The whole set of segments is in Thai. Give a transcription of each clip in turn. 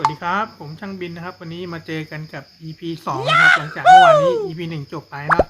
สวัสดีครับ ผมช่างบินนะครับ วันนี้มาเจอกันกับ EP 2นะครับ หลังจากเมื่อวานนี้ EP 1 จบไปนะ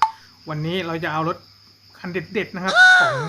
วันนี้เราจะเอารถคันเด็ดๆนะครับ ของ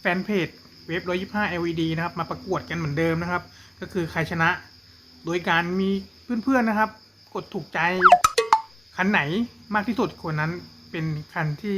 แฟนเพจเว็บ125 LED นะครับ มาประกวดกันเหมือนเดิมนะครับ ก็คือใครชนะ โดยการมีเพื่อนๆนะครับ กดถูกใจคันไหนมากที่สุดคนนั้นเป็นคันที่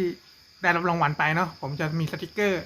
ได้รับรางวัลไปเนาะผมจะมีสติกเกอร์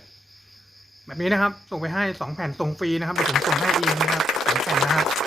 แบบนี้นะครับ ส่งไปให้สองแผ่นส่งฟรีนะครับเดี๋ยวผมส่งให้เองนะครับสองแผ่นนะครับ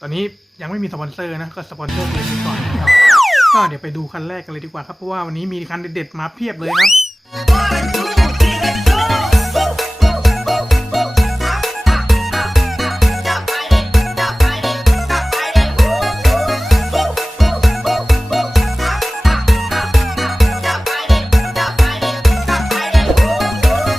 ตอนนี้ยังไม่มีสปอนเซอร์นะ ก็สปอนเซอร์เองไปก่อนนะครับก็เดี๋ยวไปดูคันแรกกันเลยดีกว่าครับ เพราะว่าวันนี้มีคันเด็ดๆมาเพียบเลยครับ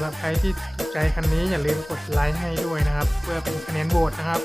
ำหรับใครที่ถูกใจคันนี้อย่าลืมกดไลค์ให้ด้วยนะครับ เพื่อเป็นคะแนนโหวตนะครับ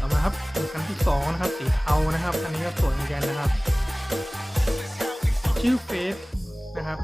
ต่อมาครับเป็นคันที่สองนะครับสีเทานะครับคันนี้ก็สวยเหมือนกันนะครับ ชื่อเฟสนะครับ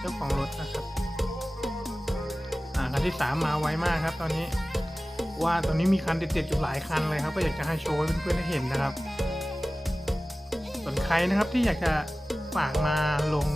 เจ้าของรถนะครับอ่าคันที่สามมาไวมากครับ ตอนนี้ว่าตอนนี้มีคันเด็ดๆอยู่หลายคันเลยครับ ก็อยากจะให้โชว์เพื่อนๆได้เห็นนะครับ ส่วนใครนะครับที่อยากจะฝากมาลง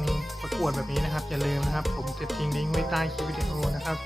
ประกวดแบบนี้นะครับ อย่าลืมนะครับ ผมจะทิ้งลิงก์ไว้ใต้คลิปวิดีโอนะครับ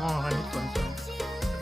อ๋อคันนี้สวย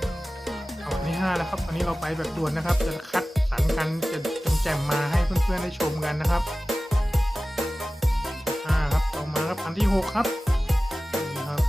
ๆเอาคันที่ห้าแล้วครับอันนี้เราไปแบบด่วนนะครับ จะคัดสรรกันจะจงแจมมาให้เพื่อนๆได้ชมกันนะครับห้าครับต่อมาครับคันที่หกครับนี่ครับ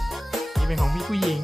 นี่เป็นของพี่ผู้หญิง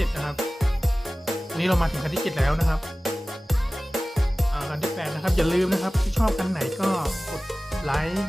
7 นะครับ อันนี้เรามาถึงคันที่ 7 แล้วนะครับคันที่ 8 นะครับ อย่าลืมนะครับที่ชอบคันไหนก็กดไลค์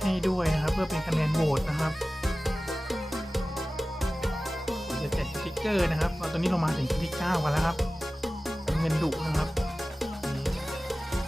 ให้ด้วยนะครับ เพื่อเป็นคะแนนโหวตนะครับจะแจกสติกเกอร์นะครับตอนนี้เรามาถึงคันที่ 9 กันแล้วครับ เงินดุนะครับ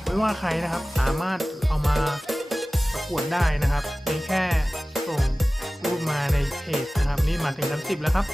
ไม่ว่าใครนะครับสามารถเอามาประกวดได้นะครับเพียงแค่ส่งรูปมาในเพจนะครับ นี่มาถึงชั้นสิบแล้วครับ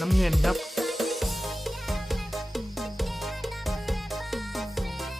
น้ำเงินครับ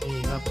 นี่ครับ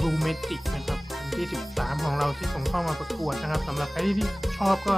บูเมติกนะครับอันที่ 13 ของเราที่ส่งเข้ามาประกวดนะครับสำหรับใครที่ชอบก็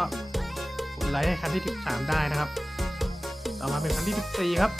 กดไลค์ให้คันที่ 13 ได้นะครับ ต่อมาเป็นคันที่ 14 ครับ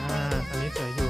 อ่าคันนี้สวยอยู่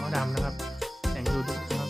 ล้อดำนะครับแต่งดูดุนะครับ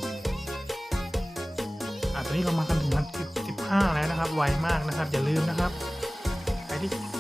อะตอนนี้เรามากันถึงคันที่15 แล้วนะครับ ไวมากนะครับ อย่าลืมนะครับ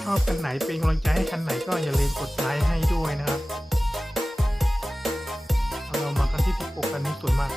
ชอบคันไหนเป็นกำลังใจให้คันไหนก็อย่าลืมกดไลค์ให้ด้วยนะครับเอาเรามาคันที่16คันนี้สวยมาก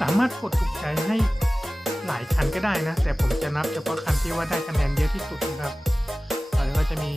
สามารถกดถูกใจให้หลายคันก็ได้นะ แต่ผมจะนับเฉพาะคันที่ว่าได้คะแนนเยอะที่สุดนะครับแล้วก็จะมี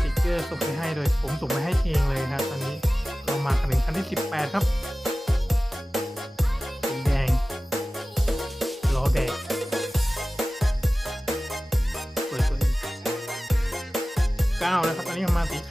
สติ๊กเกอร์ส่งไปให้โดยผมส่งไปให้เองเลยครับตอนนี้เรามากันถึงคันที่ 18 ครับ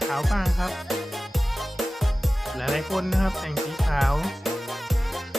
ขาวบ้างครับ หลายๆคนนะครับแต่งสีขาว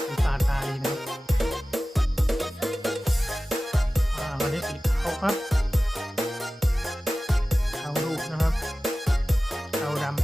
สีตาตาดีนะครับอ่าวันนี้สีเทาครับเทาลูกนะครับเทาดำ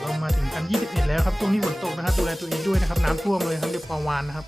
เรามาถึงคัน21 แล้วครับช่วงนี้ฝนตกนะครับดูแลตัวเองด้วยนะครับ น้ำท่วมเลยครับเดี๋ยวปลาวานนะครับ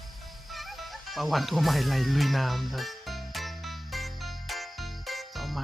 ปลาวานตัวใหม่ไหลลุยน้ำนะครับ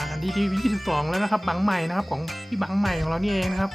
มากันที่ที่22 แล้วนะครับบังใหม่นะครับของพี่บังใหม่ของเรานี่เองนะครับ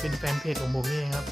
เป็นแฟนเพจของผมนี่เองครับ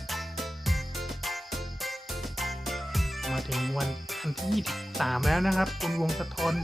มาถึงวันคันที่23 แล้วนะครับคุณวงสะทอน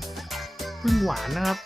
พึ่งหวานนะครับ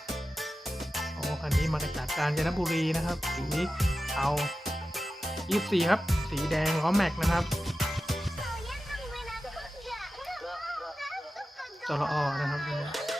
อ๋อคันนี้มาจากกาญจนบุรีนะครับสีเทา24 ครับ สีแดงล้อแม็กนะครับจรอนะครับ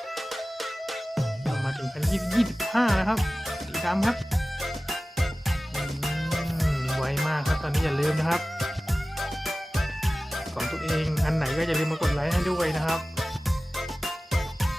ถึงคันที่ยี่สิบห้านะครับสีดำครับอืมไวมากครับตอนนี้อย่าลืมนะครับ ของตัวเองอันไหนก็อย่าลืมมากดไลค์ให้ด้วยนะครับ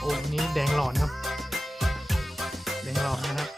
โอ้นนี้แดงหลอนครับ แดงหลอนนะครับ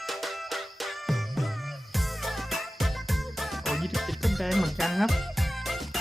โอ้ยี่สิบเจ็ดก็แดงเหมือนกันครับ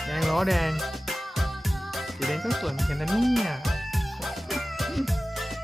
แดงล้อแดงสีแดงก็สวยเหมือนกันนะเนี่ย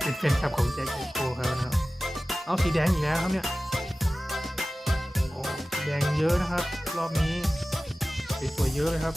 เป็นแฟนคลับของแจ็คโกเขานะครับเอาสีแดงอีกแล้วครับเนี่ยโอ้แดงเยอะนะครับ รอบนี้สวยๆเยอะเลยครับ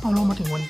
เอาเรามาถึงวัน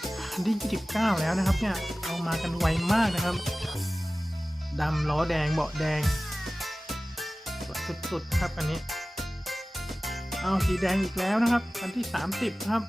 ที่29 แล้วนะครับ เนี่ยเรามากันไวมากนะครับดำล้อแดงเบาะแดงสวยสุดๆครับอันนี้ เอาสีแดงอีกแล้วนะครับคันที่ 30 ครับ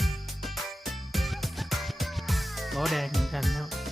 ล้อแดงเหมือนกันครับ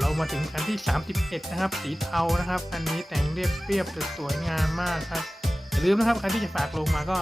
เรามาถึงคันที่ 31 นะครับ สีเทานะครับ คันนี้แต่งเรียบเรียบแต่สวยงามมากครับ อย่าลืมนะครับใครที่จะฝากลงมาก็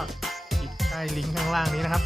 คลิกใต้ลิงก์ข้างล่างนี้นะครับ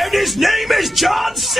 And his name is John C.